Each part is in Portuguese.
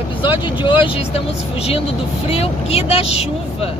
episódio de hoje estamos fugindo do frio e da chuva.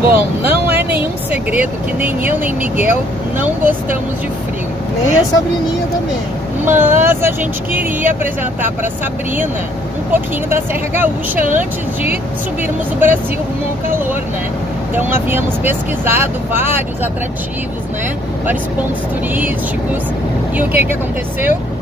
Bom, não é nenhum segredo que nem eu nem Miguel não gostamos de frio. Nem a Sabrininha também. Mas a gente queria apresentar para Sabrina um pouquinho da Serra Gaúcha antes de subirmos o Brasil rumo ao calor, né? Então havíamos pesquisado vários atrativos, né? Vários pontos turísticos. E o que que aconteceu?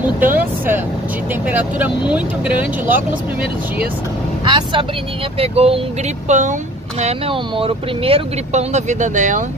Mudança de temperatura muito grande logo nos primeiros dias. A Sabrininha pegou um gripão, né, meu amor? O primeiro gripão da vida dela.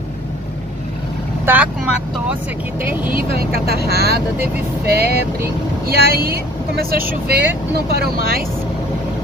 Tá com uma tosse aqui terrível, encatarrada, teve febre. E aí começou a chover, não parou mais.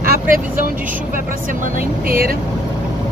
A previsão de chuva é para a semana inteira.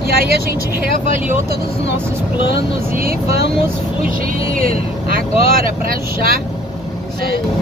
E aí a gente reavaliou todos os nossos planos e vamos fugir agora para já.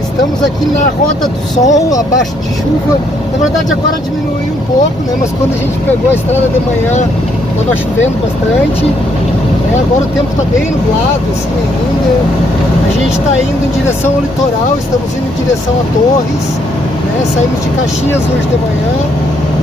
Estamos aqui na Rota do Sol, abaixo de chuva. Na verdade agora diminuiu um pouco, né? Mas quando a gente pegou a estrada de manhã, estava chovendo bastante. Né? Agora o tempo está bem nublado, assim ainda. A gente está indo em direção ao litoral, estamos indo em direção a Torres. Né? Saímos de Caxias hoje de manhã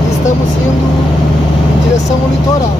e estamos indo direção ao litoral.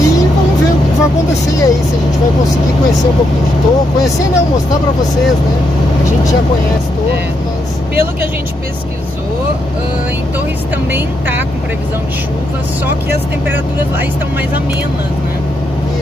E vamos ver o que vai acontecer aí, se a gente vai conseguir conhecer um pouquinho de Torres. Conhecer não, mostrar para vocês, né? A gente já conhece Torres, é. mas... Pelo que a gente pesquisou, uh, em Torres também tá com previsão de chuva, só que as temperaturas lá estão mais amenas, né?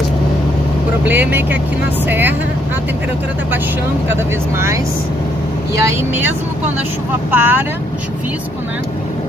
Isso. O problema é que aqui na Serra a temperatura tá baixando cada vez mais. E aí mesmo quando a chuva para, chuvisco, né?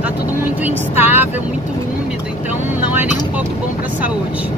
Tá tudo muito instável, muito úmido, então não é nem um pouco bom para a saúde.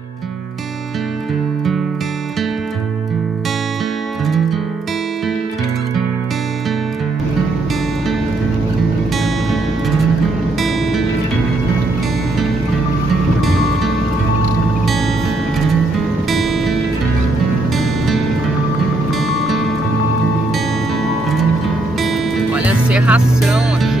serração aqui,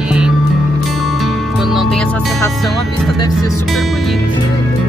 hein? Quando não tem essa serração, a vista deve ser super bonita.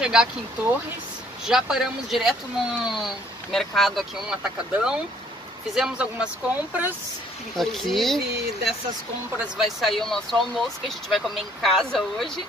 Chegar aqui em Torres, já paramos direto num mercado aqui, um atacadão, fizemos algumas compras, inclusive aqui. dessas compras vai sair o nosso almoço que a gente vai comer em casa hoje.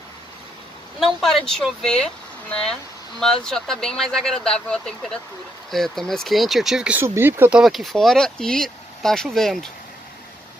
Não para de chover, né? Mas já tá bem mais agradável a temperatura. É, tá mais quente. Eu tive que subir porque eu tava aqui fora e tá chovendo.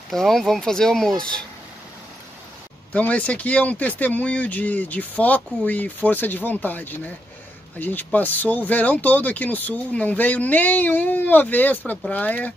Então vamos fazer o almoço. Então esse aqui é um testemunho de, de foco e força de vontade, né? A gente passou o verão todo aqui no sul, não veio nenhuma vez para a praia,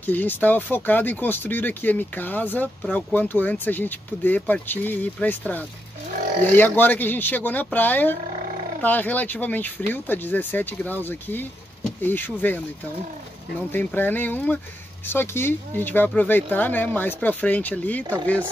que a gente estava focado em construir aqui a minha casa para o quanto antes a gente poder partir e ir para a estrada. E aí agora que a gente chegou na praia, tá relativamente frio, tá 17 graus aqui e chovendo, então não tem praia nenhuma. Isso aqui a gente vai aproveitar, né, mais para frente ali, talvez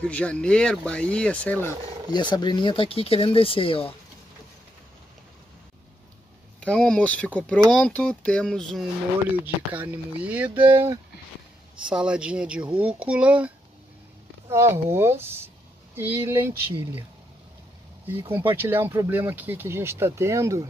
Rio de Janeiro, Bahia, sei lá. E a Sabrininha tá aqui querendo descer, ó. Então o almoço ficou pronto. Temos um molho de carne moída, saladinha de rúcula, arroz e lentilha. E compartilhar um problema aqui que a gente está tendo,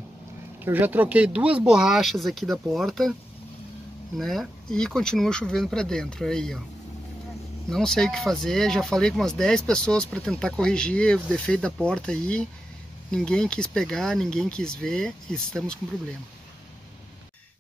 que eu já troquei duas borrachas aqui da porta, né? E continua chovendo para dentro, aí ó. Não sei o que fazer, já falei com umas 10 pessoas para tentar corrigir o defeito da porta aí. Ninguém quis pegar, ninguém quis ver e estamos com problema.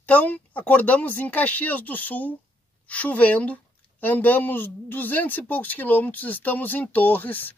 Então, acordamos em Caxias do Sul, chovendo. Andamos 200 e poucos quilômetros, estamos em Torres.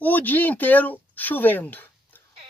O dia inteiro chovendo.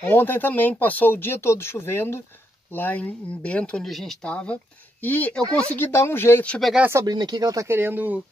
Ontem também passou o dia todo chovendo, lá em Bento, onde a gente estava. E eu consegui dar um jeito. Deixa eu pegar a Sabrina aqui, que ela está querendo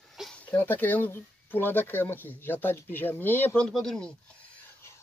ela tá querendo pular da cama aqui. Já tá de pijaminha, pronto para dormir.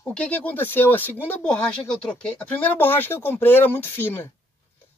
O que que aconteceu? A segunda borracha que eu troquei, a primeira borracha que eu comprei era muito fina.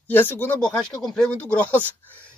E a segunda borracha que eu comprei é muito grossa.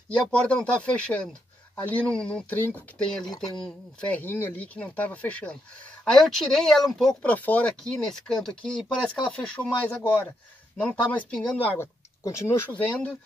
E a porta não estava fechando. Ali num, num, trinco que tem ali, tem um ferrinho ali que não estava fechando. Aí eu tirei ela um pouco para fora aqui, nesse canto aqui, e parece que ela fechou mais agora. Não está mais pingando água. Continua chovendo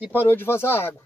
e parou de vazar água.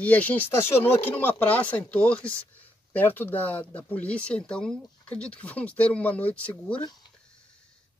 E a gente estacionou aqui numa praça em Torres, perto da, da polícia, então acredito que vamos ter uma noite segura.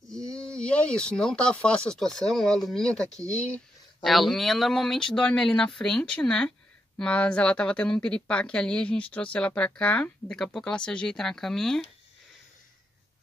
E, e é isso, não tá fácil a situação, a Luminha tá aqui. A, é, a Luminha normalmente dorme ali na frente, né? Mas ela tava tendo um piripaque ali, a gente trouxe ela pra cá. Daqui a pouco ela se ajeita na caminha.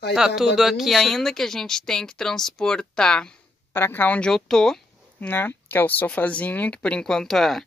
Aí tá, tá tudo bagunça. aqui ainda que a gente tem que transportar pra cá onde eu tô, né? Que é o sofazinho, que por enquanto a,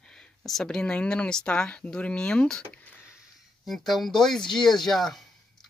a Sabrina ainda não está dormindo. Então, dois dias já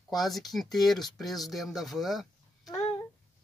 quase que inteiros presos dentro da van.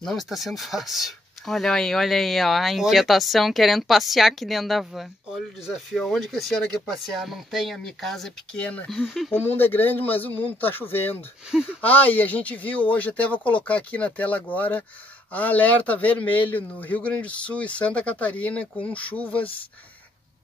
Não está sendo fácil. Olha aí, olha aí, ó, a inquietação olha, querendo passear aqui dentro da van. Olha o desafio, onde que a senhora quer passear? Não tem, a minha casa é pequena. o mundo é grande, mas o mundo está chovendo. Ah, e a gente viu hoje, até vou colocar aqui na tela agora, a alerta vermelho no Rio Grande do Sul e Santa Catarina com chuvas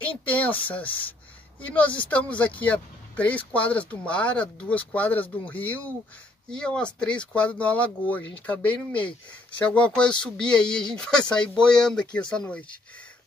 intensas. E nós estamos aqui a três quadras do mar, a duas quadras de um rio e umas três quadras de uma lagoa. A gente está bem no meio. Se alguma coisa subir aí, a gente vai sair boiando aqui essa noite.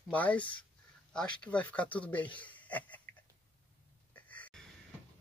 Mas acho que vai ficar tudo bem.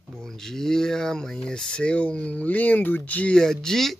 Bom dia, amanheceu um lindo dia de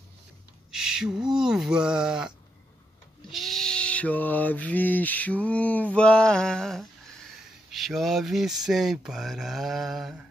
chuva. Chove chuva, chove sem parar.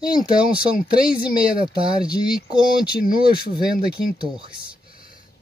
Então são três e meia da tarde e continua chovendo aqui em Torres.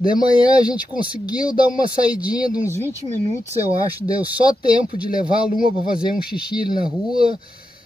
De manhã a gente conseguiu dar uma saidinha de uns 20 minutos, eu acho. Deu só tempo de levar a Luma para fazer um xixi na rua,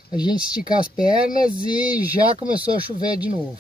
a gente esticar as pernas e já começou a chover de novo.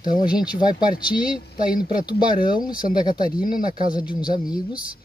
Então a gente vai partir, tá indo para Tubarão, Santa Catarina, na casa de uns amigos.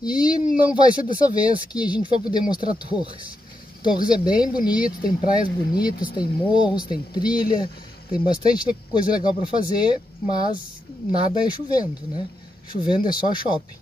E não vai ser dessa vez que a gente vai poder mostrar Torres. Torres é bem bonito, tem praias bonitas, tem morros, tem trilha, tem bastante coisa legal para fazer, mas nada é chovendo, né? Chovendo é só shopping.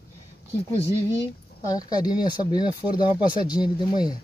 Que inclusive a Karina e a Sabrina foram dar uma passadinha ali de manhã.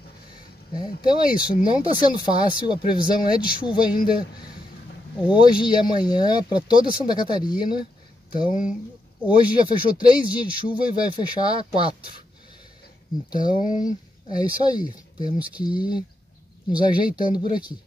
Né? Então é isso, não está sendo fácil, a previsão é de chuva ainda hoje e amanhã para toda Santa Catarina. Então hoje já fechou três dias de chuva e vai fechar quatro. Então é isso aí. Temos que ir nos ajeitando por aqui.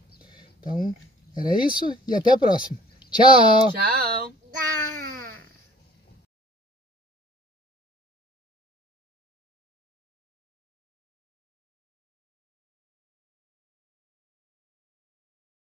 Então, era isso e até a próxima. Tchau! Tchau!